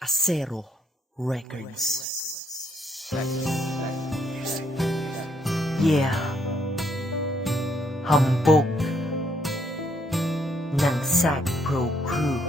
Acero Records. Yeah. Hambog ng SAG Pro Crew.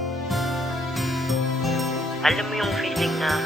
Alam mo yung feeling na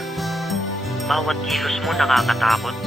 bawat kilos mo nakakatakot?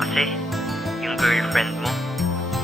Kasi yung girlfriend mo,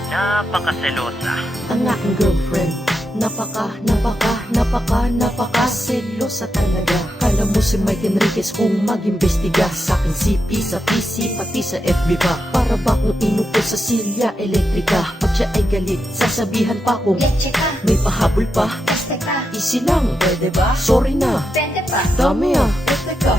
napakaselosa. Ang aking girlfriend, napaka, napaka, napaka, napaka selosa talaga. Kala mo si Mike Enriquez kung mag-imbestiga sa aking CP, sa PC, pati sa FB pa. Para ba kung inupo sa silya elektrika? Pag siya ay galit, sasabihan pa kung Leche ka, may pahabol pa. kaste ka, Easy lang, pwede ba? Sorry na, pwede pa. dami ah, eh teka.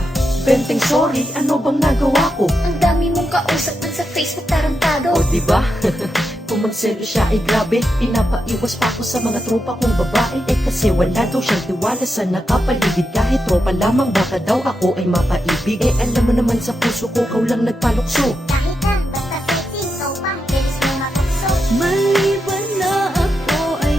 Benteng sorry, ano bang nagawa ko? Ang dami mong kausap dun sa Facebook tarantado. O diba? Kung magselo siya ay grabe Pinapaiwas pa ako sa mga tropa kong babae. Eh kasi wala daw siyang tiwala sa nakapaligid. Kahit tropa lamang baka daw ako ay mapaibig. Eh alam mo naman sa puso ko Kau lang nagpalukso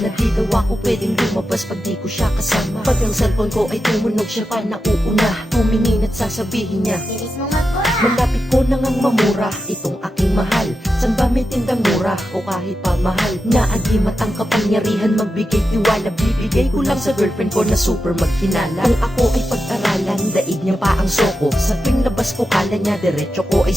Na di daw ako pwedeng lumabas Pag di ko siya kasama Pag ang cellphone ko ay tumunog Siya pa nauuna Tumingin at sasabihin niya Bilis mo magpura. Malapit ko nang ang mamura Itong aking mahal. San ba may tindang mura O kahit pa mahal Naagimat ang kapangyarihan Magbigay tiwala Bibigay ko lang sa girlfriend ko Na super maghinala Kung ako ay pag-aralan Daig niya pa ang soko. Sa tuwing labas ko Kala niya diretso ko ay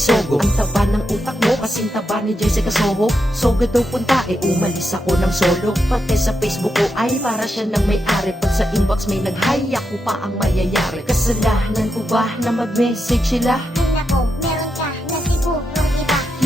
sogo. Ang taba ng utak mo Kasing taba ni Jessica Soho. Soga daw punta Eh umalis ako ng solo. Pati sa Facebook ko Ay para siya nang may-ari. Pag sa inbox may nag-hi Ako pa ang mayayari. Kasalanan ko ba Na mag-message sila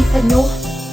iba. Kita nyo,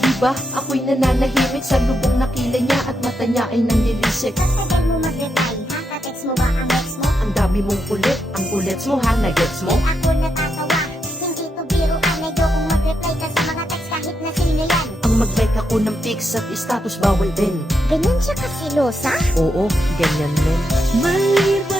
di ba? Ako'y nananahimik sa lubong na kilay niya at mata niya ay nanlilisik. Tagal mo mag-reply, ha? Ka-text mo ba ang ex mo? Ang dami mong kulit, ang kulets mo ha, nagets mo? Ako natatawa. Hindi to do kung mag-reply ka sa mga text kahit na sino yan. Ang mag-like ako ng pics at status bawal din. Ganyan siya kasilosa? Oo, ganyan men. Maliban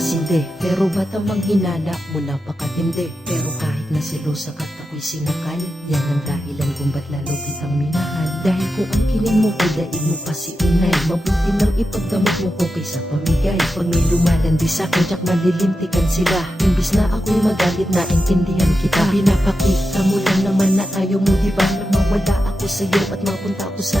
nakasindi. Pero ba't ang manghinala mo napakatindi? Pero kahit na selosa ka't ako'y sinakal, yan ang dahilan kung ba't lalo kitang minahal. Dahil kung ang kiling mo ay daig mo pa si inay, mabuti nang ipagdamot mo ko kaysa pamigay. Pag may lumalandi sa akin, malilintikan sila. Imbis na ako'y magalit na intindihan kita. Pinapakita mo lang naman na ayaw mo, di ba? Mawala ako sa'yo at mapunta ako sa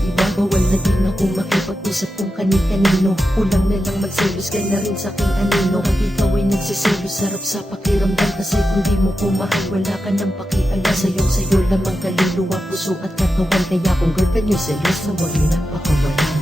iba. Bawal na din ako makipag-usap kung kani-kanino. Kulang na lang magselos ka na rin sa aking anino. Pag ikaw ay nagsiselos, sarap sa pakiramdam. Kasi kung di mo ko mahal, wala ka nang pakialam. Sa'yo, sa'yo lamang kaluluwa, puso at katawan. Kaya kung girlfriend nyo selos, na huwag nyo nang pakawalan.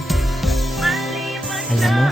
Alam mo,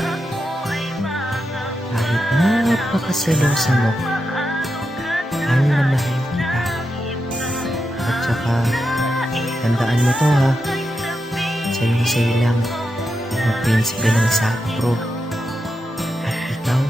kahit napakaselosa mo, mahal na mahal kita. At saka, tandaan mo to ha, sa'yo sa'yo lang, ang prinsipe ng Sapro. At ikaw,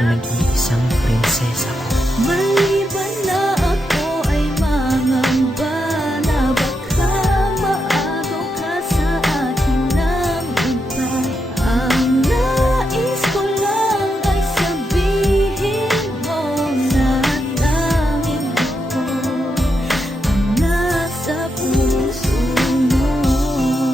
ang nag-iisang prinsesa ko. Maliban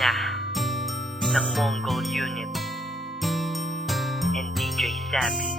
Ina ng Mongol Unit and DJ Sabi.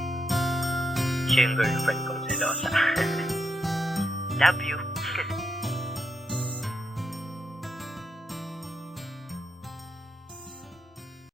Siya yung girlfriend kong selosa. Love you.